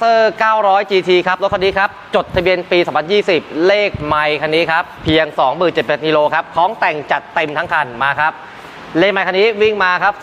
เซอร์900 GT ครับ รถคันนี้ครับ จดทะเบียนปี 2020 เลขไมค์คันนี้ครับ เพียง 27,000กิโลครับของแต่งจัดเต็มทั้งคันมาครับ เลขไมค์คันนี้วิ่งมาครับ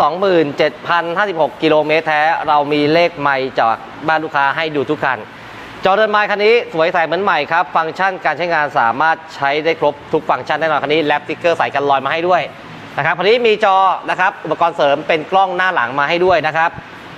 27,056 กิโลเมตรแท้ เรามีเลขไมค์จากบ้านลูกค้าให้ดูทุกคัน จอเดินไมค์คันนี้สวยใสเหมือนใหม่ครับ ฟังก์ชันการใช้งานสามารถใช้ได้ครบทุกฟังก์ชันแน่นอนคันนี้แลปติ๊กเกอร์ใส่กันลอยมาให้ด้วยนะครับคันนี้มีจอนะครับอุปกรณ์เสริมเป็นกล้องหน้าหลังมาให้ด้วยนะครับ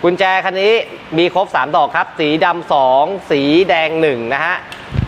กุญแจคันนี้มีครบ 3 ดอกครับ สีดำสองสีแดง 1 นะฮะ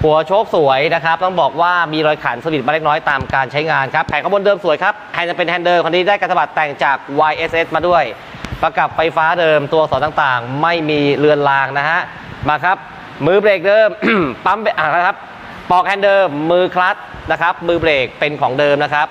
หัวโชคสวยนะครับ ต้องบอกว่ามีรอยขันสลิดมาเล็กน้อยตามการใช้งานครับ แผงข้างบนเดิมสวยครับแฮนด์จะเป็นแฮนด์เดิมคันนี้ได้กระสะบัดแต่งจาก YSS มาด้วย ประกับไฟฟ้าเดิมตัวสอนต่างๆ ไม่มีเรือนรางนะฮะ มาครับ มือเบรกเดิม ปั๊มเบรกอะนะครับปอกแฮนด์เดิม มือคลัตช์นะครับ มือเบรกเป็นของเดิมนะครับ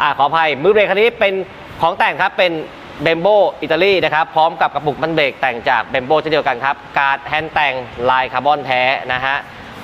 อ่าขออภัยมือเบรกคันนี้เป็นของแต่งครับเป็น เบมโบอิตาลีนะครับ พร้อมกับกระปุกมันเบรกแต่งจากเบมโบเช่นเดียวกันครับ การ์ดแฮนด์แต่งลายคาร์บอนแท้นะฮะ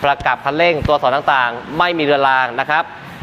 ประกับคันเร่งตัวสอนต่างๆ ไม่มีเรือรางนะครับ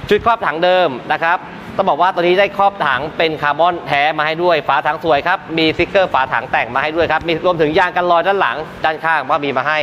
ชุดครอบถังเดิมนะครับต้องบอกว่าตัวนี้ได้ครอบถังเป็นคาร์บอนแท้มาให้ด้วยฝาถังสวยครับ มีสติกเกอร์ฝาถังแต่งมาให้ด้วยครับ มีรวมถึงยางกันรอยด้านหลังด้านข้างก็มีมาให้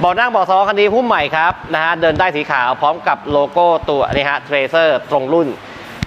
เบาะนั่งเบาะซ้อนคันนี้หุ้มใหม่ครับนะฮะเดินได้สีขาวพร้อมกับโลโก้ตัวนี่ฮะเทรเซอร์ตรงรุ่น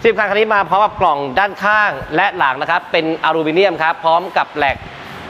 สิบคันคันนี้มาพร้อมกับกล่องด้านข้างและหลังนะครับ เป็นอลูมิเนียมครับ พร้อมกับแหลก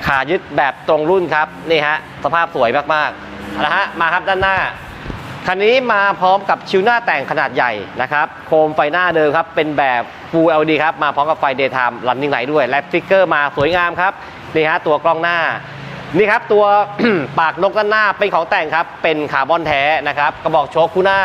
ขายึดแบบตรงรุ่นครับนี่ฮะสภาพสวยมากๆนะฮะมาครับด้านหน้าคันนี้มาพร้อมกับชิวหน้าแต่งขนาดใหญ่นะครับโคมไฟหน้าเดิมครับ เป็นแบบ Full LED ครับ มาพร้อมกับไฟ Daytime Running Light ด้วย และสติ๊กเกอร์มาสวยงามครับ นี่ฮะตัวกล้องหน้า นี่ครับตัว ปากนกด้านหน้าเป็นของแต่งครับ เป็นคาร์บอนแท้นะครับ กระบอกโชคคู่หน้า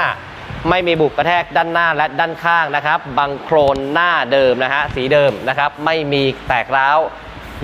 ไม่มีบุบกระแทกด้านหน้าและด้านข้างนะครับ บังโครนหน้าเดิมนะฮะสีเดิมนะครับ ไม่มีแตกร้าว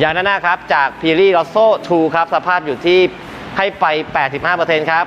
ยางด้านหน้าครับ จาก p i r i r o s s o 2ครับ สภาพอยู่ที่ให้ไป 85%ครับ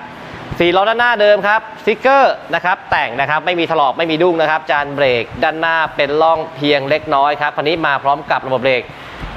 สีล้อด้านหน้าเดิมครับสติกเกอร์นะครับ แต่งนะครับไม่มีถลอกไม่มีดุ้งนะครับ จานเบรกด้านหน้าเป็นร่องเพียงเล็กน้อยครับคันนี้มาพร้อมกับระบบเบรก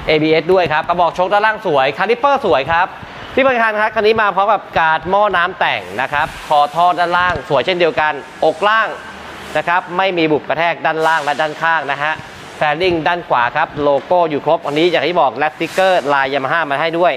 ABS ด้วยครับกระบอกโชคด้านล่างสวยคาลิปเปอร์สวยครับ ที่สำคัญครับคันนี้มาพร้อมกับการ์ดหม้อน้ำแต่งนะครับคอท่อด้านล่างสวยเช่นเดียวกัน อกล่างนะครับไม่มีบุบกระแทกด้านล่างและด้านข้างนะฮะแฟนดิ้งด้านขวาครับโลโก้อยู่ครบอันนี้อย่างที่บอกและสติกเกอร์ลายยามาฮ่ามาให้ด้วย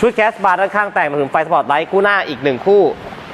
ชุดแคสบาร์ด้านข้างแต่งมาถึงไฟสปอร์ตไลท์คู่หน้าอีกหนึ่งคู่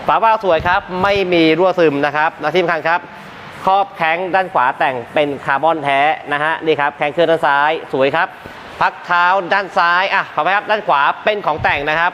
ฝาบ้าสวยครับไม่มีรั่วซึมนะครับและที่สำคัญครับครอบแข้งด้านขวาแต่งเป็นคาร์บอนแท้นะฮะนี่ครับแข้งเครื่องด้านซ้ายสวยครับ พักเท้าด้านซ้ายอะขอไปครับด้านขวาเป็นของแต่งนะครับ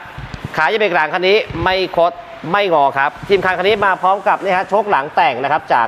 ขายจะเป็นกลางคันนี้ไม่คดไม่งอครับ ทีมคันคันนี้มาพร้อมกับนี่ฮะโชคหลังแต่งนะครับจาก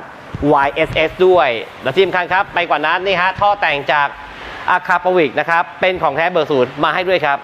YSS ด้วย และทีมคันครับ ไปกว่านั้นนี่ฮะท่อแต่งจากอาคาปวิกนะครับ เป็นของแท้เบอร์ศูนย์มาให้ด้วยครับ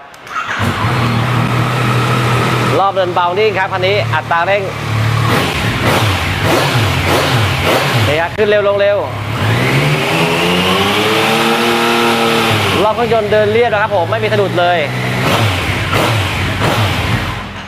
รอบเดินเบานิ่ครับคันนี้อัตราเร่งนี่ครับขึ้นเร็วลงเร็ว รอบเครื่องยนต์เดินเรียบนะครับผมไม่มีสะดุดเลย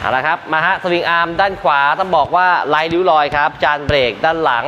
เอาละครับมาฮะสวิงอาร์มด้านขวาต้องบอกว่าไร้ริ้วรอยครับ จานเบรกด้านหลัง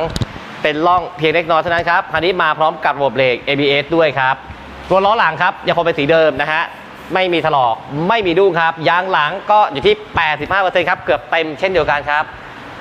เป็นร่องเพียงเล็กน้อยเท่านั้นครับคันนี้มาพร้อมกับระบบเบรก ABS ด้วยครับ ตัวล้อหลังครับยังคงเป็นสีเดิมนะฮะไม่มีถลอกไม่มีดุ้งครับยางหลังก็อยู่ที่ 85%ครับเกือบเต็มเช่นเดียวกันครับ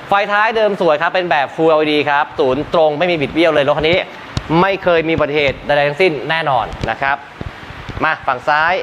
ไฟท้ายเดิมสวยครับเป็นแบบ Full LED ครับศูนย์ตรงไม่มีบิดเบี้ยวเลยรถคันนี้ ไม่เคยมีอุบัติเหตุใดๆทั้งสิ้นแน่นอนนะครับ มาฝั่งซ้าย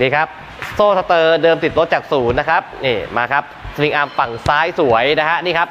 นี่ครับโซ่สเตอร์เดิมติดรถจากศูนย์นะครับนี่มาครับสวิงอาร์มฝั่งซ้ายสวยนะฮะนี่ครับ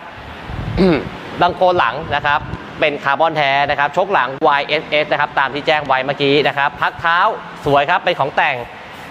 ดังโคนหลังนะครับ เป็นคาร์บอนแท้นะครับชกหลัง YSS นะครับตามที่แจ้งไว้เมื่อกี้นะครับพักเท้าสวยครับเป็นของแต่ง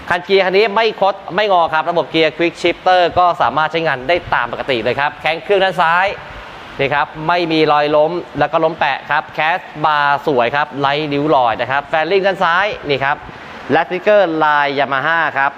คันเกียร์คันนี้ไม่คดไม่งอครับ ระบบเกียร์ Quick Shifter ก็สามารถใช้งานได้ตามปกติเลยครับ แข้งเครื่องด้านซ้ายนี่ครับไม่มีรอยล้มแล้วก็ล้มแปะครับแคสบาร์สวยครับไร้ริ้วรอยนะครับแฟนลิงด้านซ้ายนี่ครับ และสติกเกอร์ลายยามาฮ่าครับ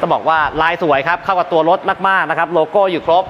ต้องบอกว่าลายสวยครับเข้ากับตัวรถมากๆนะครับ โลโก้อยู่ครบ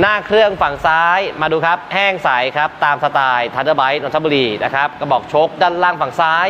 หน้าเครื่องฝั่งซ้ายมาดูครับ แห้งใสครับ ตามสไตล์ทันเดอร์ไบต์นนทบุรีนะครับกระบอกโชคด้านล่างฝั่งซ้าย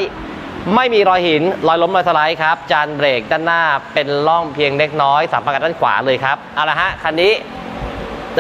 ไม่มีรอยหิน รอยล้มรอยสไลด์ครับ จานเบรกด้านหน้าเป็นร่องเพียงเล็กน้อยสัมผัสกับด้านขวาเลยครับเอาละฮะคันนี้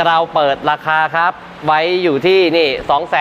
เราเปิดราคาครับ ไว้อยู่ที่นี่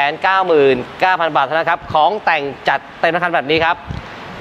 299,000 บาทเท่านั้นครับ ของแต่งจัดเต็มคันแบบนี้ครับ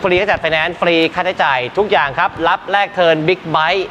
ฟรีค่าจัดไฟแนนซ์ฟรีค่าใช้จ่ายทุกอย่างครับ รับแลกเทิร์นบิ๊กไบค์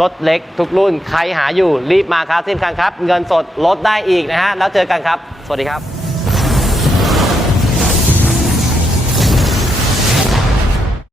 รถเล็กทุกรุ่น ใครหาอยู่รีบมาครับที่สำคัญครับ เงินสดลดได้อีกนะฮะ แล้วเจอกันครับ สวัสดีครับ